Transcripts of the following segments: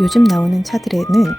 요즘 나오는 차들에는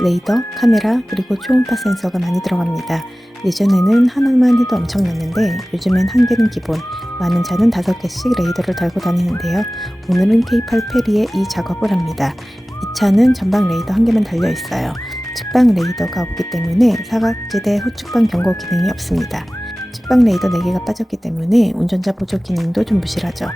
레이더, 카메라, 그리고 초음파 센서가 많이 들어갑니다. 예전에는 하나만 해도 엄청났는데 요즘엔 한 개는 기본, 많은 차는 다섯 개씩 레이더를 달고 다니는데요. 오늘은 K8 페리에 이 작업을 합니다. 이 차는 전방 레이더 한 개만 달려 있어요. 측방 레이더가 없기 때문에 사각지대 후측방 경고 기능이 없습니다. 측방 레이더 4개가 빠졌기 때문에 운전자 보조 기능도 좀 무실하죠.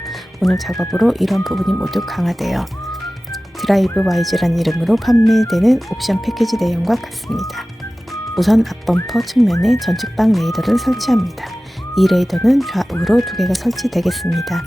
오늘 작업으로 이런 부분이 모두 강화돼요. 드라이브 와이즈란 이름으로 판매되는 옵션 패키지 내용과 같습니다. 우선 앞범퍼 측면에 전측방 레이더를 설치합니다. 이 레이더는 좌우로 두 개가 설치되겠습니다.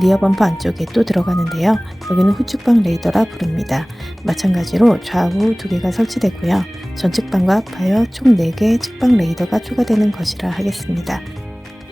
리어 범퍼 안쪽에 또 들어가는데요. 여기는 후측방 레이더라 부릅니다. 마찬가지로 좌우 두 개가 설치되고요. 전측방과 합하여 총 4개의 측방 레이더가 추가되는 것이라 하겠습니다.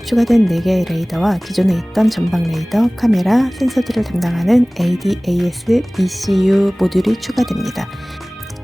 추가된 4개의 레이더와 기존에 있던 전방 레이더, 카메라, 센서들을 담당하는 ADAS ECU 모듈이 추가됩니다.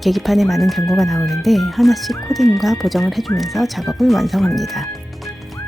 계기판에 많은 경고가 나오는데 하나씩 코딩과 보정을 해주면서 작업을 완성합니다.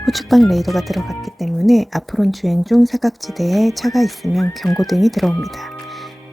후측방 레이더가 들어갔기 때문에 앞으로는 주행 중 사각지대에 차가 있으면 경고등이 들어옵니다.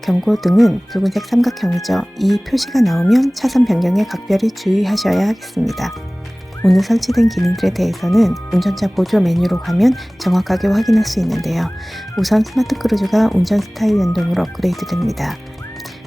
경고등은 붉은색 삼각형이죠. 이 표시가 나오면 차선 변경에 각별히 주의하셔야 하겠습니다. 오늘 설치된 기능들에 대해서는 운전자 보조 메뉴로 가면 정확하게 확인할 수 있는데요. 우선 스마트 크루즈가 운전 스타일 연동으로 업그레이드 됩니다.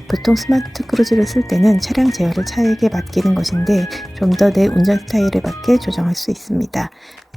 보통 스마트 크루즈를 쓸 때는 차량 제어를 차에게 맡기는 것인데 좀 더 내 운전 스타일에 맞게 조정할 수 있습니다.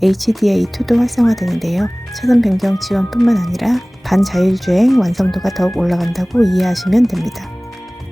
HDA2도 활성화되는데요. 차선 변경 지원뿐만 아니라 반자율주행 완성도가 더욱 올라간다고 이해하시면 됩니다.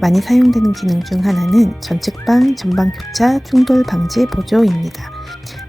많이 사용되는 기능 중 하나는 전측방 전방 교차 충돌 방지 보조입니다.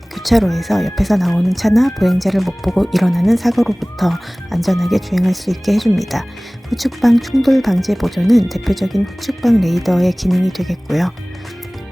교차로에서 옆에서 나오는 차나 보행자를 못 보고 일어나는 사고로부터 안전하게 주행할 수 있게 해줍니다. 후측방 충돌 방지 보조는 대표적인 후측방 레이더의 기능이 되겠고요.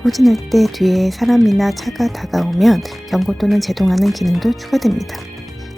후진할 때 뒤에 사람이나 차가 다가오면 경고 또는 제동하는 기능도 추가됩니다.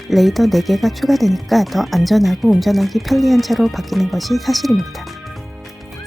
레이더 4개가 추가되니까 더 안전하고 운전하기 편리한 차로 바뀌는 것이 사실입니다.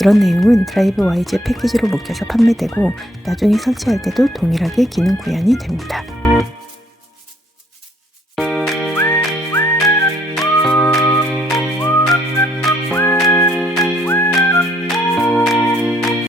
이런 내용은 드라이브 와이즈 패키지로 묶여서 판매되고 나중에 설치할 때도 동일하게 기능 구현이 됩니다.